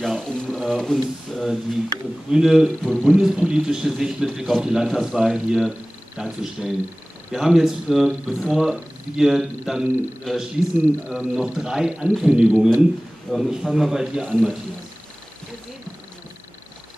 ja, um äh, uns äh, die grüne bundespolitische Sicht mit Blick auf die Landtagswahl hier darzustellen. Wir haben jetzt, äh, bevor wir dann äh, schließen, ähm, noch drei Ankündigungen. Ähm, ich fange mal bei dir an, Matthias.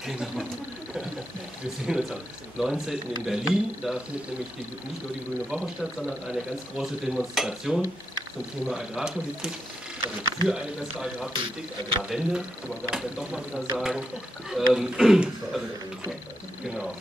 Genau. Wir sehen uns am 19. in Berlin. Da findet nämlich die, nicht nur die Grüne Woche statt, sondern eine ganz große Demonstration zum Thema Agrarpolitik also für eine bessere Agrarpolitik, Agrarwende, man darf dann doch mal wieder sagen. Ähm, also, genau.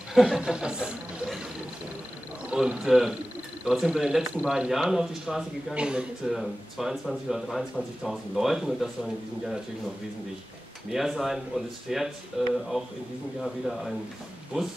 Und äh, dort sind wir in den letzten beiden Jahren auf die Straße gegangen mit äh, 22.000 oder 23.000 Leuten und das soll in diesem Jahr natürlich noch wesentlich mehr sein. Und es fährt äh, auch in diesem Jahr wieder ein Bus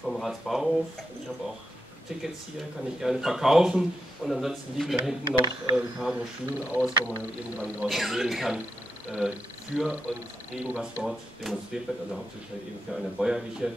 vom Ratsbauhof. Ich habe auch Tickets hier, kann ich gerne verkaufen. Und ansonsten liegen da hinten noch äh, ein paar Broschüren aus, wo man irgendwann daraus wählen kann, äh, für und gegen was dort demonstriert wird, also hauptsächlich eben für eine bäuerliche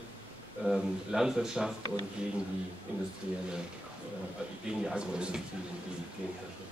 ähm, Landwirtschaft und gegen die industrielle, äh, gegen die Agroindustrie und die Gentechnik.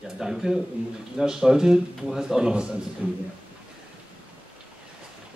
Ja, danke. Und Regina Stolte, du hast auch noch was anzukündigen.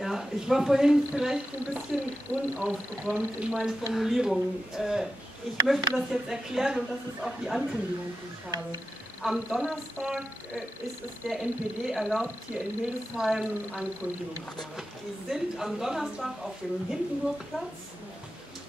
Ja, ich war vorhin vielleicht ein bisschen unaufgeräumt in meinen Formulierungen. Äh, ich möchte das jetzt erklären und das ist auch die Ankündigung, die ich habe. Am Donnerstag äh, ist es der NPD erlaubt, hier in Hildesheim Ankündigungen zu machen. Sie sind am Donnerstag auf dem Hindenburgplatz.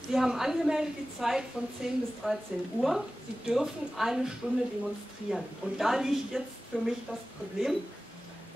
Sie haben angemeldet die Zeit von 10 bis 13 Uhr. Sie dürfen eine Stunde demonstrieren. Und da liegt jetzt für mich das Problem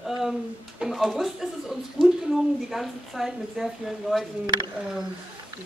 ähm, Im August ist es uns gut gelungen, die ganze Zeit mit sehr vielen Leuten ähm,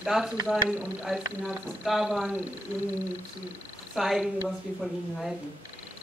da zu sein und als die Nazis da waren, ihnen zu zeigen, was wir von ihnen halten.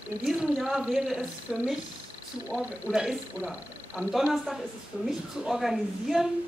In diesem Jahr wäre es für mich zu oder ist oder am Donnerstag ist es für mich zu organisieren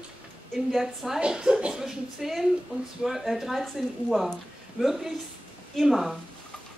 in der Zeit zwischen 10 und 12, äh, 13 Uhr möglichst immer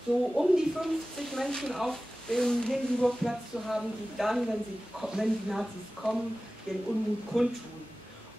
so um die 50 Menschen auf im Hindenburgplatz zu haben, die dann, wenn, sie, wenn die Nazis kommen, den Unmut kundtun.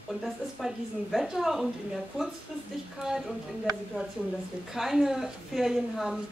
Und das ist bei diesem Wetter und in der Kurzfristigkeit und in der Situation, dass wir keine Ferien haben,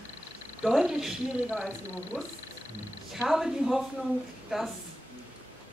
deutlich schwieriger als im August. Ich habe die Hoffnung, dass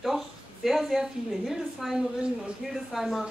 doch sehr, sehr viele Hildesheimerinnen und Hildesheimer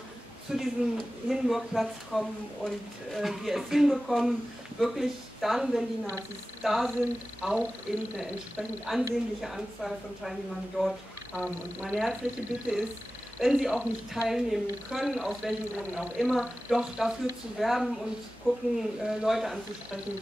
zu diesem Hindenburgplatz kommen und äh, wir es hinbekommen, wirklich dann, wenn die Nazis da sind, auch eben eine entsprechend ansehnliche Anzahl von Teilnehmern dort haben. Und meine herzliche Bitte ist, wenn Sie auch nicht teilnehmen können, aus welchen Gründen auch immer, doch dafür zu werben und gucken, äh, Leute anzusprechen,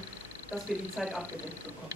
dass wir die Zeit abgedeckt bekommen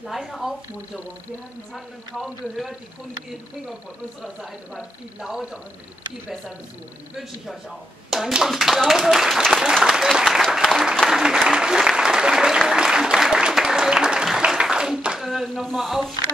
kleine Aufmunterung. Wir hatten Zacken kaum gehört, die Kundgebungen von unserer Seite waren viel lauter und viel besser besucht. Wünsche ich euch auch. Danke, ich glaube,